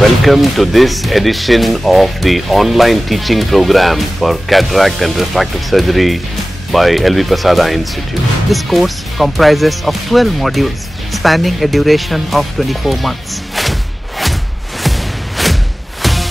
Welcome to this edition of the online teaching program for cataract and refractive surgery by LV Prasad Institute. This course comprises of 12 modules spanning a duration of 24 months.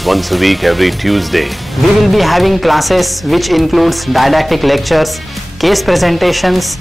Once a week, every Tuesday. We will be having classes which includes didactic lectures, case presentations,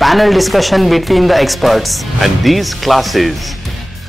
panel discussion between the experts. And these classes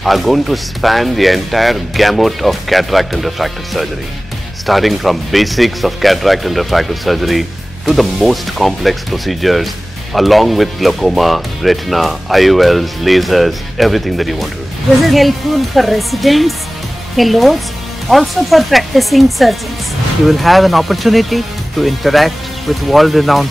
are going to span the entire gamut of cataract and refractive surgery, starting from basics of cataract and refractive surgery to the most complex procedures along with glaucoma, retina, IOLs, lasers, everything that you want to do. This is helpful for residents, fellows, also for practicing surgeons. You will have an opportunity to interact with world-renowned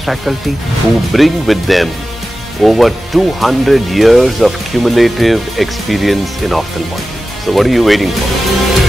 faculty who bring with them over 200 years of cumulative experience in ophthalmology. So what are you waiting for?